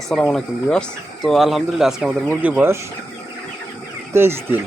আসসালামু আলাইকুম ভিউয়ার্স। তো আলহামদুলিল্লাহ, আজকে আমাদের মুরগি বয়স তেইশ দিন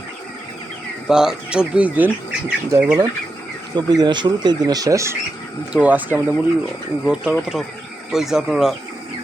বা চব্বিশ দিন, যাই বলেন। চব্বিশ দিনের শুরু, তেইশ দিনের শেষ। তো আজকে আমাদের মুরগির গ্রোথটা কতটা হয়েছে আপনারা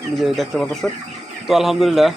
নিজেই দেখতে পাচ্ছেন তো আলহামদুলিল্লাহ,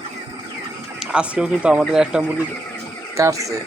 আজকেও কিন্তু আমাদের একটা মুরগি কাটছে।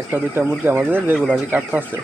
একটা দুইটা মুরগি আমাদের রেগুলারই কাটতেছে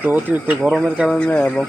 তো অতিরিক্ত গরমের কারণে এবং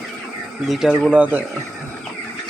লিটারগুলা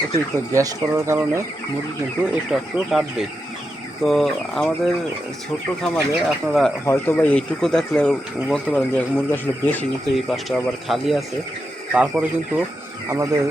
অতিরিক্ত গ্যাস করার কারণে মুরগি কিন্তু একটু একটু কাটবে। তো আমাদের ছোট্ট খামারে আপনারা হয়তো বা এইটুকু দেখলে বলতে পারেন যে মুরগি আসলে বেশি, কিন্তু এই পাশটা আবার খালি আছে। তারপরে কিন্তু আমাদের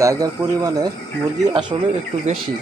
জায়গার পরিমাণে মুরগি আসলে একটু বেশি।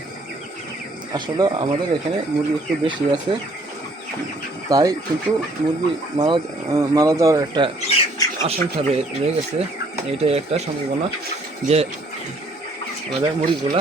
আসলে আমাদের এখানে মুরগি একটু বেশি আছে। তাই কিন্তু মুরগি মারা মারা যাওয়ার একটা আশঙ্কা রয়ে গেছে। এইটাই একটা সম্ভাবনা যে আমাদের মুরগিগুলা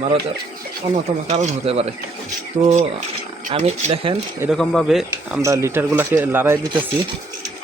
মারা অন্যতম কারণ হতে পারে। তো আমি দেখেন, এরকমভাবে আমরা লিটারগুলোকে লড়াই দিতেছি,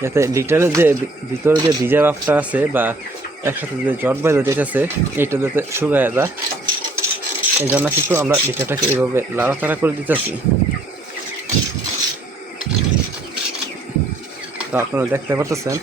যাতে লিটারের যে ভিতরে যে ভিজা ভাবটা আছে বা একসাথে যে জট বাইরে যেতেছে এইটা যাতে শুকায় যায়। এই জন্য কিন্তু আমরা লিটারটাকে এইভাবে লাড়াচাড়া করে দিতেছি। তো আপনারা দেখতে পাচ্ছেন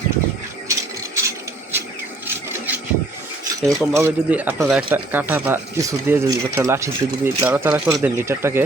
এরকমভাবে যদি আপনারা একটা কাঁটা বা কিছু দিয়ে যদি একটা লাঠি দিয়ে যদি লাড়াচাড়া করে দেন লিটারটাকে,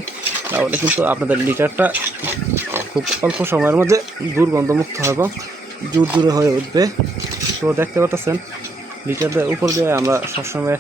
তাহলে কিন্তু আপনাদের লিটারটা খুব অল্প সময়ের মধ্যে দুর্গন্ধমুক্ত হবে, জোর দূরে হয়ে উঠবে। তো দেখতে পাচ্ছেন, লিটারদের উপর দিয়ে আমরা সবসময়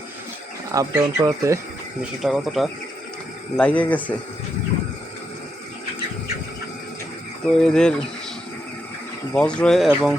আপ ডাউন করাতে বিষয়টা কতটা লাগে গেছে। তো এদের বজ্র এবং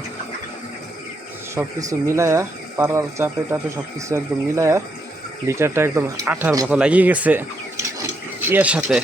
সব কিছু মিলায়া পাড়ার চাপে টাপে সব কিছু একদম মিলায়া লিটারটা একদম আঠার মতো লাগিয়ে গেছে ইয়ার সাথে।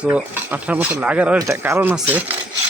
তো আঠার মতো লাগার একটা কারণ আছে।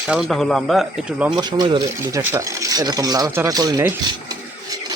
কারণটা হলো আমরা একটু লম্বা সময় ধরে লিটারটা এরকম লাড়াচাড়া করি নাই।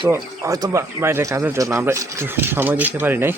তো হয়তো বা বাইরে কাজের জন্য আমরা একটু সময় দিতে পারি নাই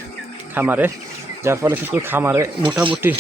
খামারে। যার ফলে কিন্তু খামারে মোটামুটি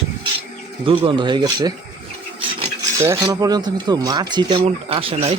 দুর্গন্ধ হয়ে গেছে। তো এখনও পর্যন্ত কিন্তু মাছই তেমন আসে নাই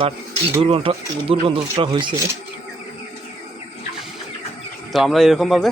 বাট দুর্গন্ধ দুর্গন্ধটা হয়েছে। তো আমরা এরকমভাবে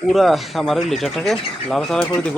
পুরা খামারের লিটারটাকে লাড়াচাড়া করে দিব।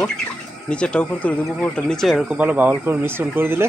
নিচেরটা উপর তুলে দেবো, উপরটা নিচে এরকম ভালো বাউল করে মিশ্রণ করে দিলে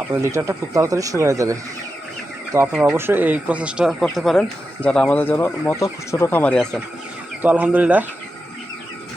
আপনার লিটারটা খুব তাড়াতাড়ি শুকায় যাবে। তো আপনারা অবশ্যই এই প্রসেসটা করতে পারেন, যারা আমাদের জন্য মতো ছোটো খামারি আছেন। তো আলহামদুলিল্লাহ,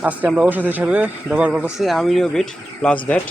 আজকে আমরা ওষুধ হিসাবে ব্যবহার করতেছি আমিনিও বিট প্লাস ভ্যাট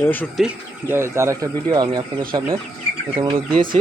এই ওষুধটি। যার একটা ভিডিও আমি আপনাদের সামনে ইতিমধ্যে দিয়েছি।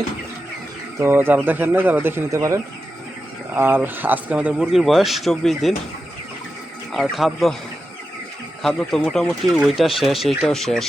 তো যারা দেখেন না যারা দেখে নিতে পারেন। আর আজকে আমাদের মুরগির বয়স চব্বিশ দিন। আর খাদ্য খাদ্য তো মোটামুটি ওইটা শেষ, এইটাও শেষ।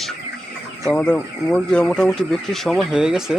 তো আমাদের মুরগিও মোটামুটি বিক্রির সময় হয়ে গেছে,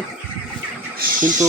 কিন্তু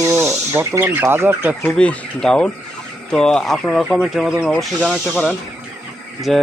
বর্তমান বাজারটা খুবই ডাউন তো আপনারা কমেন্টের মাধ্যমে অবশ্যই জানাতে পারেন যে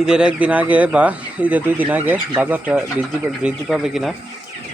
ঈদের একদিন আগে বা ঈদের দুই দিন আগে বাজারটা বৃদ্ধি বৃদ্ধি পাবে কিনা।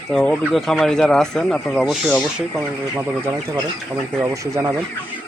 তো অভিজ্ঞ খামারি যারা আছেন, আপনারা অবশ্যই অবশ্যই কমেন্টের মাধ্যমে জানাতে পারেন। কমেন্ট করে অবশ্যই জানাবেন।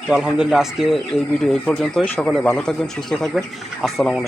তো আলহামদুলিল্লাহ আজকে এই ভিডিও এই পর্যন্তই। সকলে ভালো থাকবেন সুস্থ থাকবেন। আসসালামু আলাইকুম।